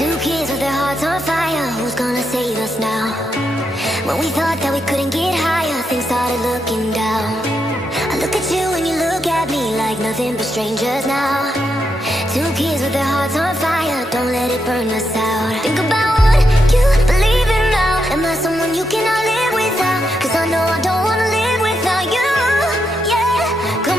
Two kids with their hearts on fire. Who's gonna save us now? When we thought that we couldn't get higher. Things started looking down. I look at you and you look at me Like nothing but strangers now. Two kids with their hearts on fire. Don't let it burn us out. Think